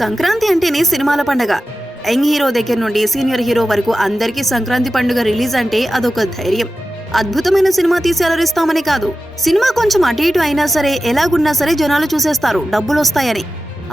సంక్రాంతి అంటేనే సినిమాల పండగ. యంగ్ హీరో దగ్గర నుండి సీనియర్ హీరో వరకు అందరికీ సంక్రాంతి పండుగ రిలీజ్ అంటే అదొక ధైర్యం. అద్భుతమైన సినిమా తీసి అలరిస్తామని కాదు. సినిమా కొంచెం అటు ఇటు అయినా సరే ఎలాగున్నా సరే జనాలు చూసేస్తారు డబ్బులు వస్తాయని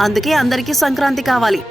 అందుకే అందరికీ సంక్రాంతి కావాలి.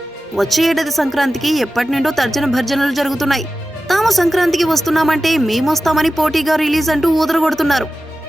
వచ్చే ఏడాది సంక్రాంతికి ఎప్పటి నుండో తర్జన భర్జనలు జరుగుతున్నాయి. తాము సంక్రాంతికి వస్తున్నామంటే మేమొస్తామని పోటీగా రిలీజ్ అంటూ ఊదరగొడుతున్నారు.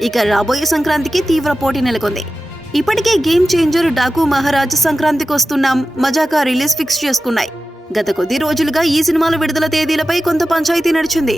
ఇక రాబోయే సంక్రాంతికి తీవ్ర పోటీ నెలకొంది. ఇప్పటికే గేమ్ చేంజర్ డాకు మహారాజ్ సంక్రాంతికి వస్తున్నాం. మజాకా రిలీజ్ ఫిక్స్ చేసుకున్నాయి. గత కొద్ది రోజులుగా ఈ సినిమాల విడుదల తేదీలపై కొంత పంచాయతీ నడిచింది.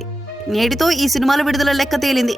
నేటితో ఈ సినిమాల విడుదల లెక్క తేలింది.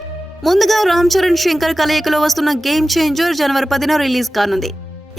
ముందుగా రామ్ చరణ్ శంకర్ కలయికలో వస్తున్న గేమ్ చేంజర్ జనవరి పదిన రిలీజ్ కానుంది.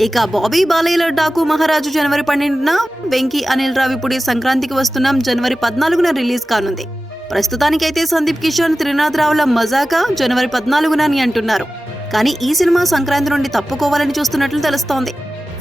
ఇక బాబీ బాలయ్యల డాకు మహారాజు జనవరి పన్నెండున వెంకీ అనిల్ రావిపూడి సంక్రాంతికి వస్తున్నాం జనవరి పద్నాలుగున రిలీజ్ కానుంది. ప్రస్తుతానికైతే సందీప్ కిషన్ త్రినాథ్ రావుల మజాకా జనవరి పద్నాలుగున అని అంటున్నారు. కానీ ఈ సినిమా సంక్రాంతి నుండి తప్పుకోవాలని చూస్తున్నట్లు తెలుస్తోంది.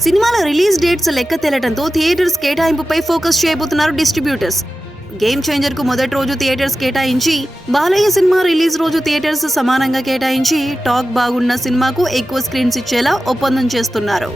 సినిమాల రిలీజ్ డేట్స్ లెక్క తేలటంతో థియేటర్స్ కేటాయింపుపై ఫోకస్ చేయబోతున్నారు డిస్ట్రిబ్యూటర్స్. గేమ్ చేంజర్కు మొదటి రోజు థియేటర్స్ కేటాయించి బాలయ్య సినిమా రిలీజ్ రోజు థియేటర్స్ సమానంగా కేటాయించి టాక్ బాగున్న సినిమాకు ఎక్కువ స్క్రీన్స్ ఇచ్చేలా ఒప్పందం చేస్తున్నారు.